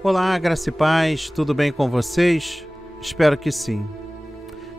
Olá, graça e paz, tudo bem com vocês? Espero que sim.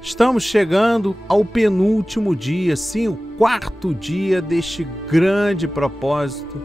Estamos chegando ao penúltimo dia, sim, o quarto dia deste grande propósito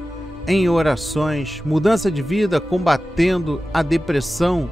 em orações, mudança de vida, combatendo a depressão,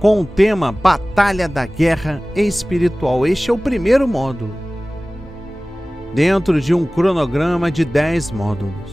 com o tema Batalha da Guerra Espiritual. Este é o primeiro módulo, dentro de um cronograma de 10 módulos.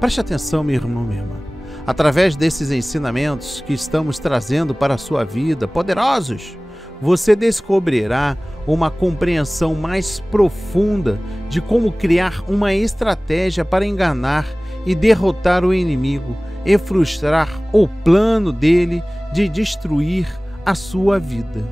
Preste atenção, meu irmão, minha irmã. Através desses ensinamentos que estamos trazendo para a sua vida, poderosos, você descobrirá uma compreensão mais profunda de como criar uma estratégia para enganar e derrotar o inimigo e frustrar o plano dele de destruir a sua vida.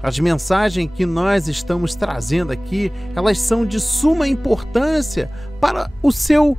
As mensagens que nós estamos trazendo aqui, elas são de suma importância para o seu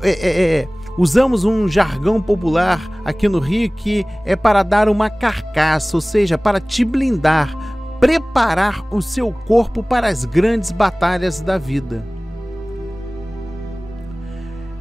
é, é, é Usamos um jargão popular aqui no Rio que é para dar uma carcaça, ou seja, para te blindar, preparar o seu corpo para as grandes batalhas da vida.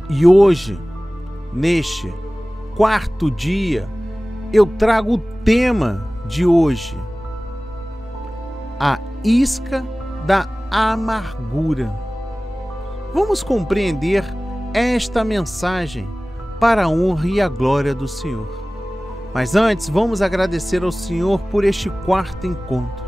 E hoje, neste quarto dia, eu trago o tema de hoje: a isca da amargura. Vamos compreender esta mensagem para a honra e a glória do Senhor. Mas antes, vamos agradecer ao Senhor por este quarto encontro.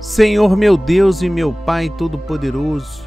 Senhor, meu Deus e meu Pai Todo-Poderoso,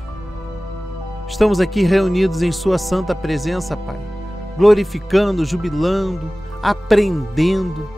estamos aqui reunidos em Sua santa presença, Pai, glorificando, jubilando, aprendendo,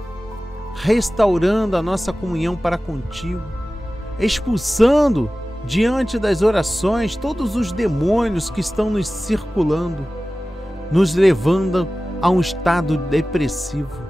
restaurando a nossa comunhão para contigo, expulsando diante das orações todos os demônios que estão nos circulando, nos levando a um estado depressivo.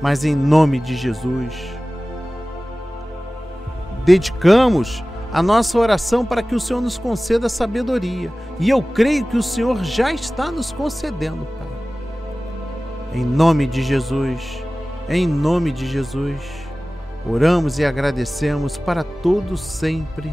Mas em nome de Jesus, dedicamos a nossa oração para que o Senhor nos conceda sabedoria. E eu creio que o Senhor já está nos concedendo, Pai. Em nome de Jesus, em nome de Jesus. Oramos e agradecemos para todos sempre.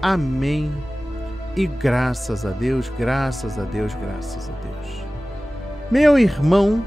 Amém. E graças a Deus, graças a Deus, graças a Deus. Meu irmão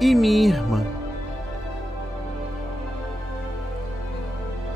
e minha irmã.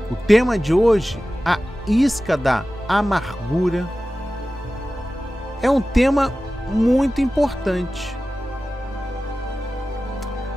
O tema de hoje, a isca da amargura, é um tema muito importante.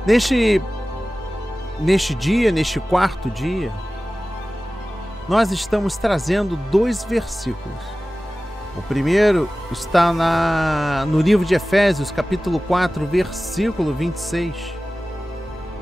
Neste neste dia, neste quarto dia, nós estamos trazendo dois versículos. O primeiro está na, no livro de Efésios, capítulo 4, versículo 26.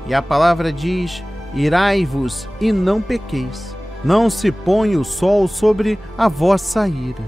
E a palavra diz: Irai-vos e não pequeis, não se põe o sol sobre a vossa ira.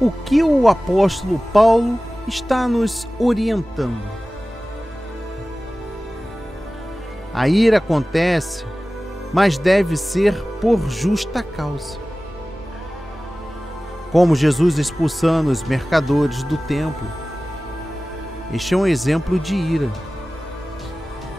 O que o apóstolo Paulo está nos orientando? A ira acontece, mas deve ser por justa causa. Como Jesus expulsando os mercadores do templo. Este é um exemplo de ira.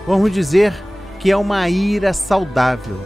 Vamos dizer que é uma ira saudável.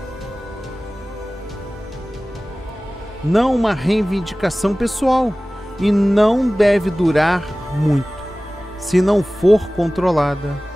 Não uma reivindicação pessoal e não deve durar muito se não for controlada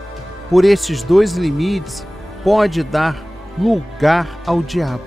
por esses dois limites pode dar lugar ao diabo.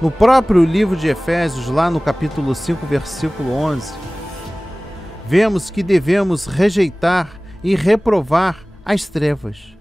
No próprio livro de Efésios, lá no capítulo 5, versículo 11, vemos que devemos rejeitar e reprovar as trevas.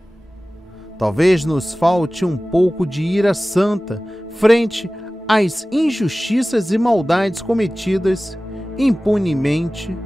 Talvez nos falte um pouco de ira santa frente às injustiças e maldades cometidas impunemente,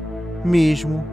mesmo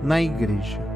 na igreja.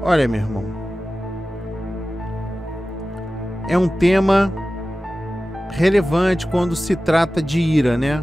Olha, meu irmão, é um tema relevante quando se trata de ira, né?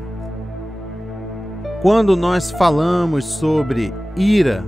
Quando nós falamos sobre ira,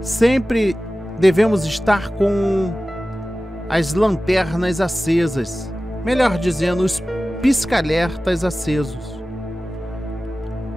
sempre devemos estar com as lanternas acesas, melhor dizendo, os pisca-alertas acesos.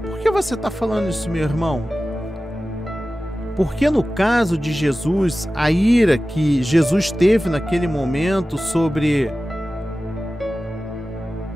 Por que você está falando isso, meu irmão? Porque no caso de Jesus, a ira que Jesus teve naquele momento sobre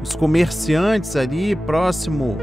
os comerciantes ali próximo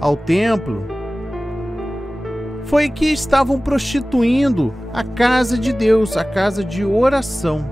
ao templo foi que estavam prostituindo a casa de Deus, a casa de oração.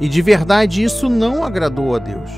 E de verdade isso não agradou a Deus.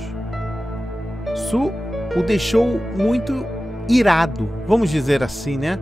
Isso o deixou muito irado, vamos dizer assim, né?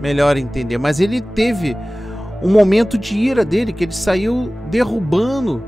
Melhor entender. Mas ele teve um momento de ira dele, que ele saiu derrubando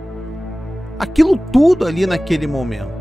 aquilo tudo ali naquele momento.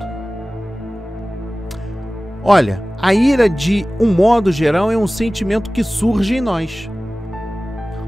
Olha, a ira, de um modo geral, é um sentimento que surge em nós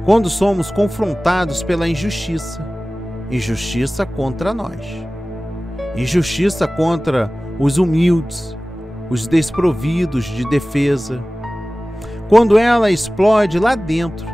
quando somos confrontados pela injustiça. Injustiça contra nós, injustiça contra os humildes, os desprovidos de defesa. Quando ela explode lá dentro,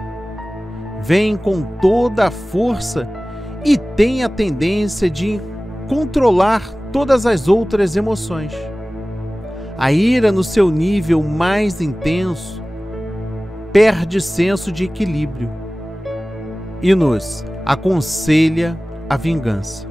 vem com toda a força e tem a tendência de controlar todas as outras emoções. A ira, no seu nível mais intenso, perde senso de equilíbrio e nos aconselha a vingança,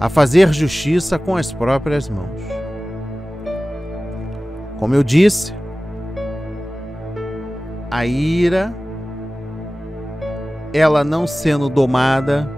a fazer justiça com as próprias mãos. Como eu disse, a ira, ela não sendo domada,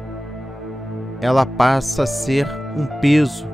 ela passa a ser um peso,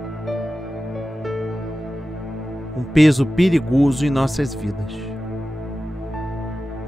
um peso perigoso em nossas vidas.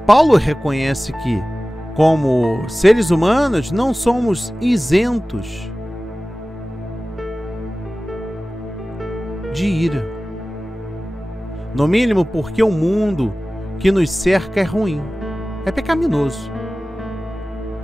Paulo reconhece que, como seres humanos, não somos isentos de ira. No mínimo porque o mundo que nos cerca é ruim, é pecaminoso.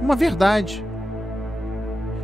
Uma verdade.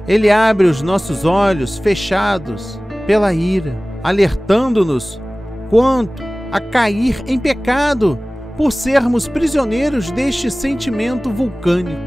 Ele abre os nossos olhos fechados pela ira, alertando-nos quanto a cair em pecado por sermos prisioneiros deste sentimento vulcânico.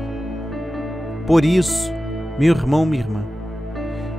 Por isso, meu irmão, minha irmã,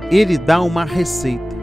ele dá uma receita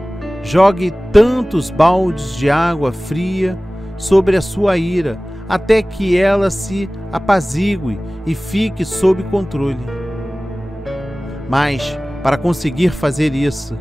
Jogue tantos baldes de água fria sobre a sua ira, até que ela se apazigue e fique sob controle. Mas, para conseguir fazer isso,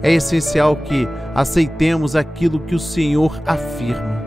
é essencial que aceitemos aquilo que o Senhor afirma.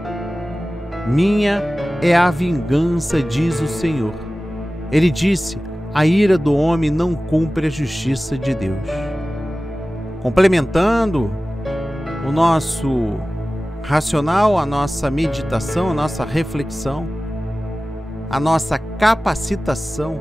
Minha é a vingança, diz o Senhor. Ele disse: a ira do homem não cumpre a justiça de Deus. Complementando o nosso racional, a nossa meditação, a nossa reflexão, a nossa capacitação.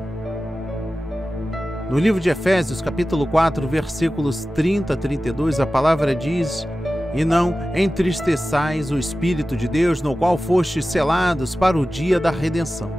No livro de Efésios, capítulo 4, versículos 30 a 32, a palavra diz: E não entristeçais o Espírito de Deus, no qual fostes selados para o dia da redenção.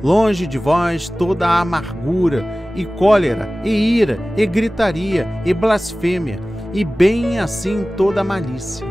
Longe de vós toda a amargura, e cólera, e ira, e gritaria, e blasfêmia e bem assim toda malícia.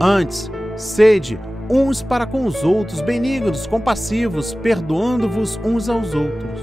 Antes, sede uns para com os outros, benignos, compassivos, perdoando-vos uns aos outros,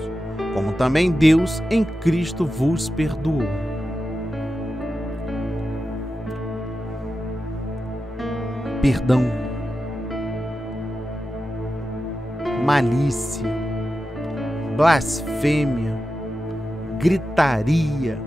como também Deus em Cristo vos perdoou. Perdão, malícia, blasfêmia, gritaria,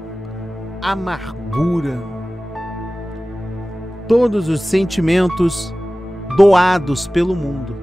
amargura, todos os sentimentos doados pelo mundo.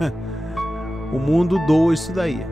o mundo doa isso daí.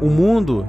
O mundo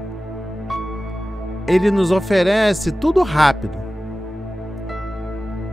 ele nos oferece tudo rápido.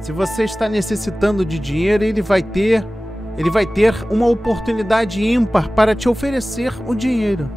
Se você está necessitando de dinheiro, ele vai ter ele vai ter uma oportunidade ímpar para te oferecer o dinheiro.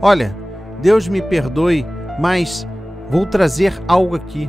Olha, Deus me perdoe, mas vou trazer algo aqui.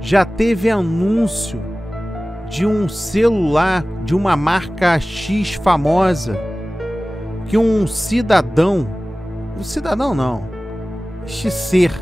Já teve anúncio de um celular de uma marca X famosa que um cidadão, um cidadão não, este ser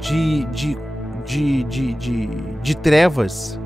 de, de, de, de, de, de trevas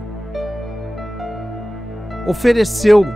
ofereceu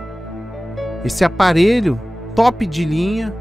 esse aparelho top de linha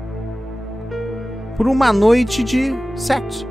por uma noite de sexo.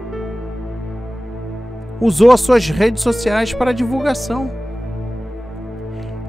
Usou as suas redes sociais para divulgação.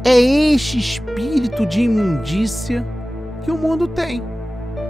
É este espírito de imundícia que o mundo tem.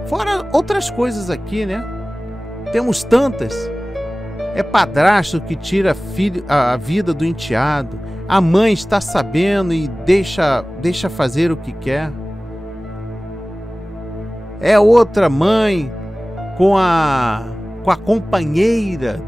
Fora outras coisas aqui, né? Temos tantas. É padrasto que tira a vida do enteado. A mãe está sabendo e deixa, deixa fazer o que quer. É outra mãe com a, com a companheira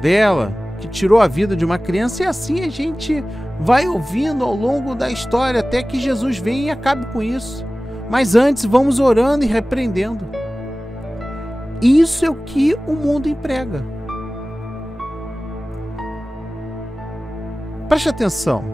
dela que tirou a vida de uma criança. E assim a gente vai ouvindo ao longo da história até que Jesus venha e acabe com isso. Mas antes, vamos orando e repreendendo. Isso é o que o mundo emprega. Preste atenção.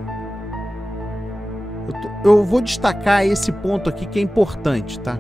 Eu, tô, eu, vou destacar esse ponto aqui que é importante, tá?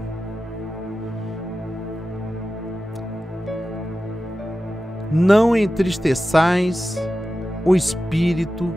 Não entristeçais o Espírito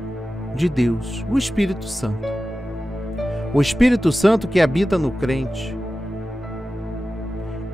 de Deus, o Espírito Santo. O Espírito Santo que habita no crente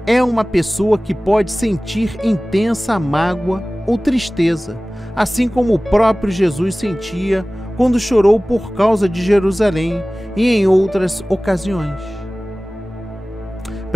é uma pessoa que pode sentir intensa mágoa ou tristeza, assim como o próprio Jesus sentia quando chorou por causa de Jerusalém e em outras ocasiões.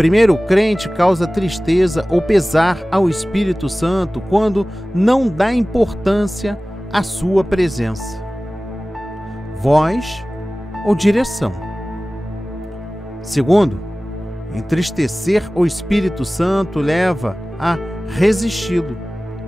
Primeiro, o crente causa tristeza ou pesar ao Espírito Santo quando não dá importância à sua presença, voz ou direção. Segundo, entristecer o Espírito Santo leva a resisti-lo.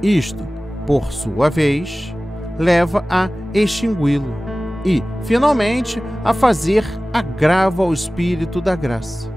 Isto, por sua vez, leva a extingui-lo e, finalmente, a fazer agravo ao Espírito da graça.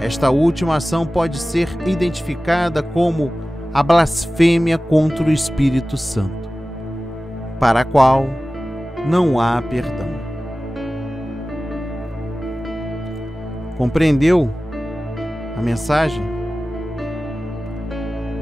Esta última ação pode ser identificada como a blasfêmia contra o Espírito Santo, para a qual não há perdão. Compreendeu a mensagem?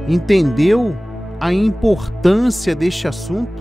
Entendeu a importância deste assunto?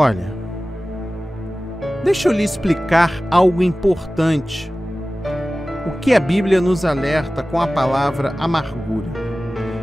Olha, deixa eu lhe explicar algo importante. O que a Bíblia nos alerta com a palavra amargura?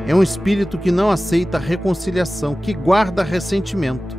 É um espírito que não aceita reconciliação, que guarda ressentimento.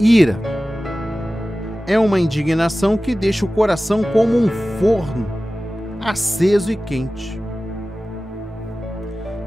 Ira é uma indignação que deixa o coração como um forno, aceso e quente.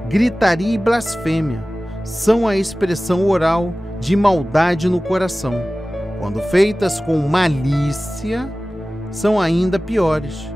Gritaria e blasfêmia são a expressão oral de maldade no coração. Quando feitas com malícia, são ainda piores,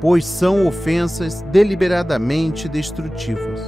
pois são ofensas deliberadamente destrutivas.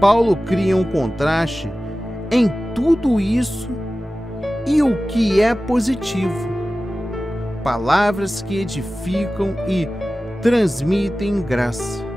Paulo cria um contraste em tudo isso e o que é positivo. Palavras que edificam e transmitem graça.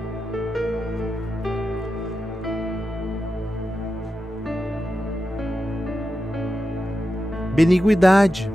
Beniguidade,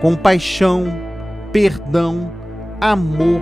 compaixão, perdão, amor,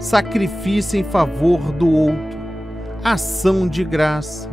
sacrifício em favor do outro, ação de graça.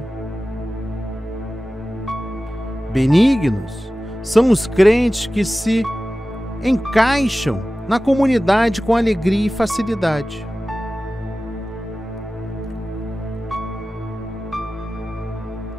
Benignos são os crentes que se encaixam na comunidade com alegria e facilidade.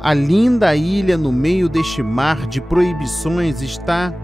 A linda ilha no meio deste mar de proibições está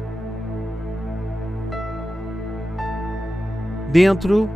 dentro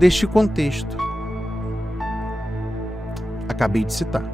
deste contexto. Acabei de citar.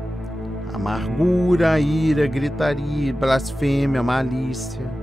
Amargura, ira, gritaria, blasfêmia, malícia.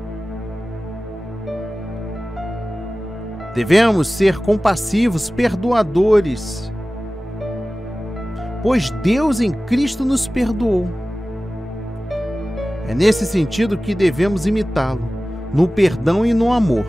Devemos ser compassivos, perdoadores, pois Deus em Cristo nos perdoou. É nesse sentido que devemos imitá-lo, no perdão e no amor.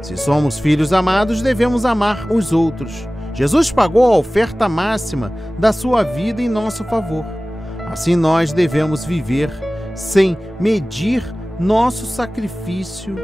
Se somos filhos amados, devemos amar os outros. Jesus pagou a oferta máxima da sua vida em nosso favor. Assim nós devemos viver sem medir nosso sacrifício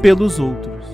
pelos outros.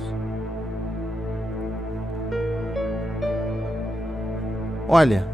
Olha,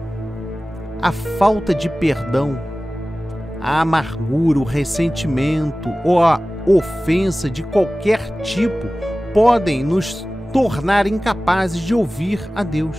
a falta de perdão a amargura, o ressentimento ou a ofensa de qualquer tipo podem nos tornar incapazes de ouvir a Deus.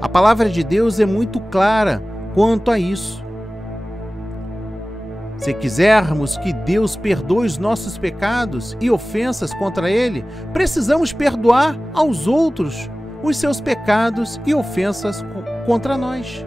A palavra de Deus é muito clara quanto a isso. Se quisermos que Deus perdoe os nossos pecados e ofensas contra Ele, precisamos perdoar aos outros os seus pecados e ofensas contra nós.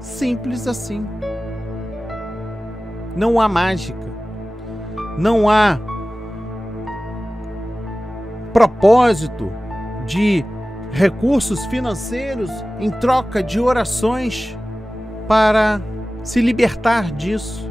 Simples assim. Não há mágica. Não há propósito de recursos financeiros em troca de orações para se libertar disso.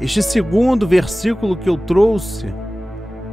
Este segundo versículo que eu trouxe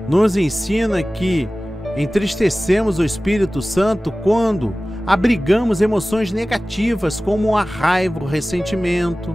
nos ensina que entristecemos o Espírito Santo quando abrigamos emoções negativas como a raiva, o ressentimento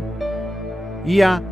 e a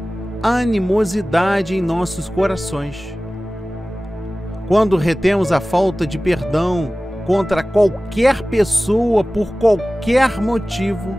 animosidade em nossos corações. Quando retemos a falta de perdão contra qualquer pessoa por qualquer motivo,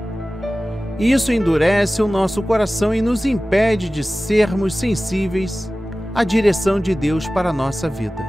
isso endurece o nosso coração e nos impede de sermos sensíveis à direção de Deus para a nossa vida.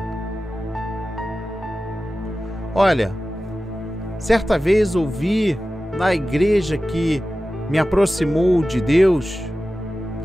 Olha, certa vez ouvi na igreja que me aproximou de Deus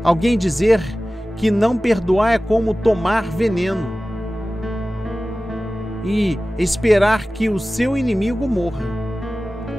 alguém dizer que não perdoar é como tomar veneno e esperar que o seu inimigo morra.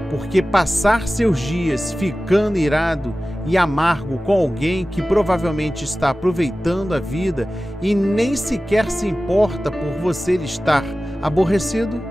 Porque passar seus dias ficando irado e amargo com alguém que provavelmente está aproveitando a vida e nem sequer se importa por você estar aborrecido,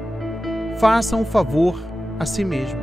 faça um favor a si mesmo.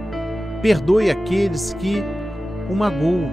Perdoe aqueles que o magoam.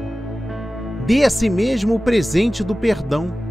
Dê a si mesmo o presente do perdão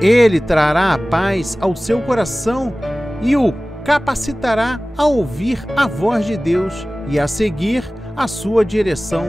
Ele trará a paz ao seu coração e o capacitará a ouvir a voz de Deus e a seguir a sua direção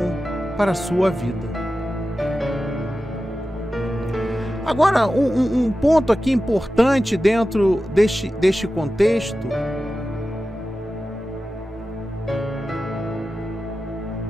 para a sua vida. Agora, um, um ponto aqui importante dentro deste, deste contexto.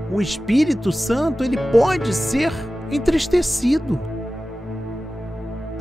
O Espírito Santo ele pode ser entristecido.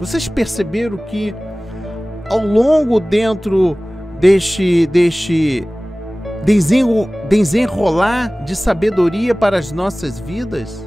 Vocês perceberam que ao longo dentro deste deste desenrolar de sabedoria para as nossas vidas,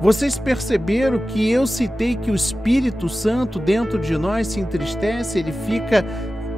vocês perceberam que eu citei que o Espírito Santo dentro de nós se entristece, ele fica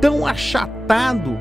tão achatado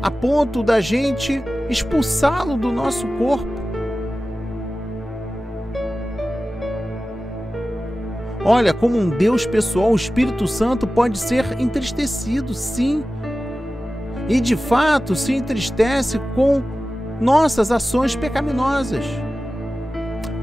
a ponto da gente expulsá-lo do nosso corpo. Olha, como um Deus pessoal, o Espírito Santo pode ser entristecido, sim. E de fato se entristece com nossas ações pecaminosas.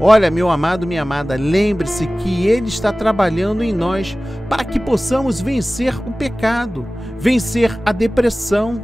Olha, meu amado, minha amada, lembre-se que Ele está trabalhando em nós para que possamos vencer o pecado, vencer a depressão.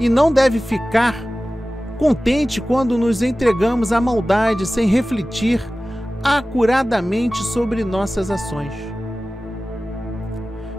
E não deve ficar contente quando nos entregamos à maldade sem refletir acuradamente sobre nossas ações.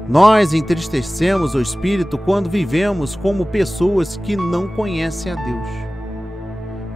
Nós entristecemos o espírito quando vivemos como pessoas que não conhecem a Deus.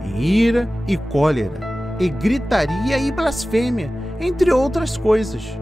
Em ira e cólera, e gritaria e blasfêmia, entre outras coisas.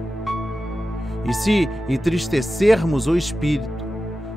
E se entristecermos o espírito,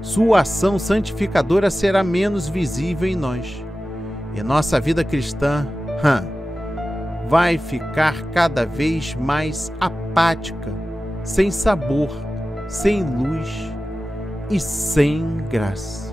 sua ação santificadora será menos visível em nós. E nossa vida cristã, vai ficar cada vez mais apática, sem sabor, sem luz e sem graça.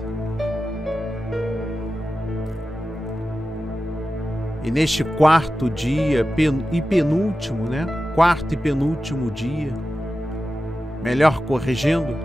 E neste quarto dia e penúltimo, né? Quarto e penúltimo dia, melhor corrigindo,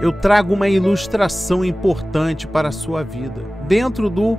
eu trago uma ilustração importante para a sua vida, dentro do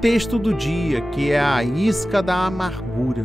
texto do dia, que é a isca da amargura.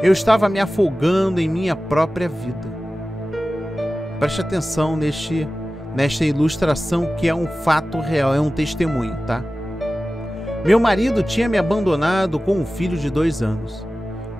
Eu estava me afogando em minha própria vida. Preste atenção neste, nesta ilustração que é um fato real, é um testemunho, tá? Meu marido tinha me abandonado com um filho de dois anos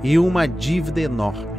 e uma dívida enorme.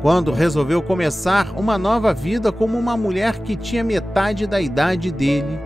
Quando resolveu começar uma nova vida como uma mulher que tinha metade da idade dele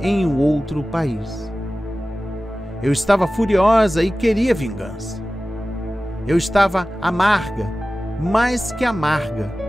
em um outro país. Eu estava furiosa e queria vingança. Eu estava amarga, mais que amarga.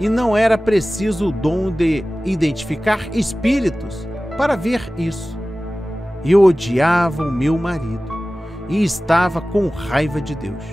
E não era preciso o dom de identificar espíritos para ver isso. Eu odiava o meu marido e estava com raiva de Deus.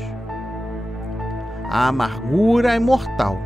A amargura é mortal.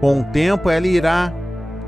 Com o tempo, ela irá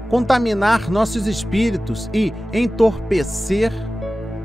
contaminar nossos espíritos e entorpecer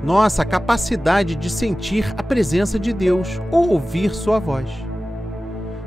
nossa capacidade de sentir a presença de Deus ou ouvir Sua voz.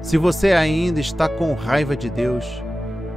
Se você ainda está com raiva de Deus,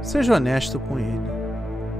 seja honesto com Ele.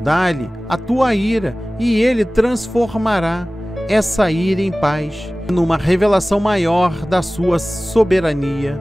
Dá-lhe a tua ira e Ele transformará essa ira em paz, numa revelação maior da Sua soberania,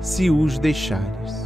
se os deixares.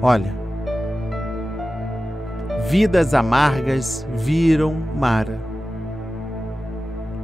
Olha, vidas amargas viram Mara.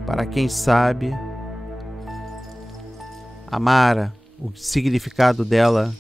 Para quem sabe, a Mara, o significado dela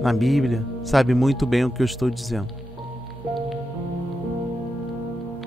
na Bíblia, sabe muito bem o que eu estou dizendo.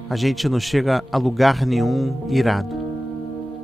A gente não chega a lugar nenhum irado.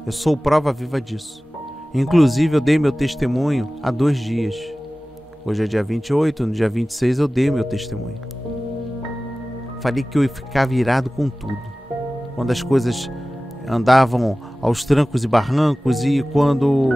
Eu sou prova viva disso. Inclusive, eu dei meu testemunho há dois dias. Hoje é dia 28, no dia 26 eu dei meu testemunho. Falei que eu ia ficar virado com tudo. Quando as coisas andavam aos trancos e barrancos e quando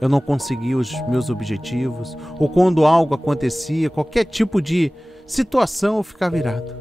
eu não conseguia os meus objetivos, ou quando algo acontecia, qualquer tipo de situação eu ficava virado.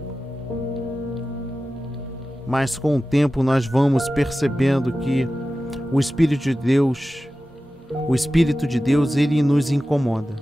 Mas com o tempo nós vamos percebendo que o Espírito de Deus o Espírito de Deus, ele nos incomoda.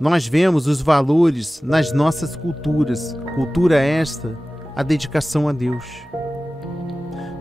Nós vemos os valores nas nossas culturas, cultura esta, a dedicação a Deus.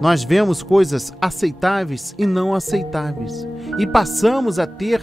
Nós vemos coisas aceitáveis e não aceitáveis e passamos a ter,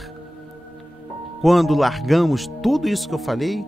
quando largamos tudo isso que eu falei,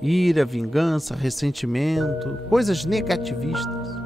ira, vingança, ressentimento, coisas negativistas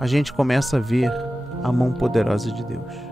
a gente começa a ver a mão poderosa de Deus.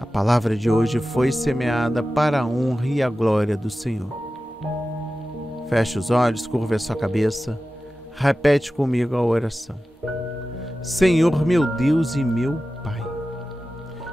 A palavra de hoje foi semeada para a honra e a glória do Senhor. Feche os olhos, curva a sua cabeça, repete comigo a oração. Senhor meu Deus e meu Pai.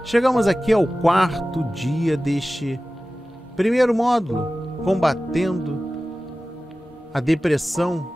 Chegamos aqui ao quarto dia deste primeiro módulo, combatendo a depressão,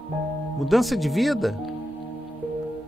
mudança de vida,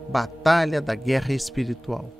batalha da guerra espiritual.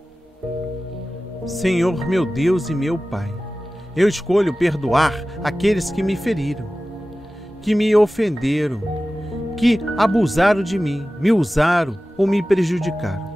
Senhor meu Deus e meu Pai, eu escolho perdoar aqueles que me feriram, que me ofenderam, que abusaram de mim, me usaram ou me prejudicaram.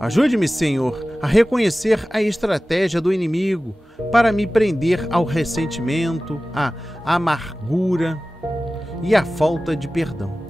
Ajude-me, Senhor, a reconhecer a estratégia do inimigo para me prender ao ressentimento, à amargura e à falta de perdão.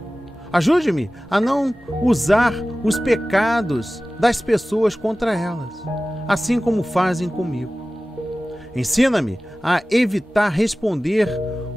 Ajude-me a não usar os pecados das pessoas contra elas, assim como fazem comigo. Ensina-me a evitar responder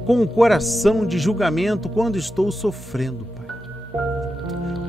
com um coração de julgamento quando estou sofrendo, Pai.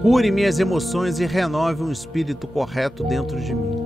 Cure minhas emoções e renove um espírito correto dentro de mim.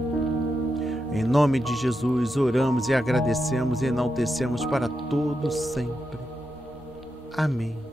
Em nome de Jesus, oramos e agradecemos e enaltecemos para todos sempre. Amém.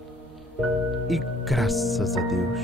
E graças a Deus,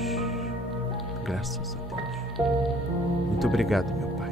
graças a Deus. Muito obrigado, meu Pai.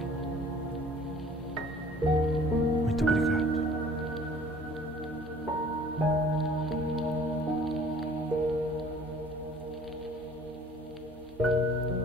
Muito obrigado. thank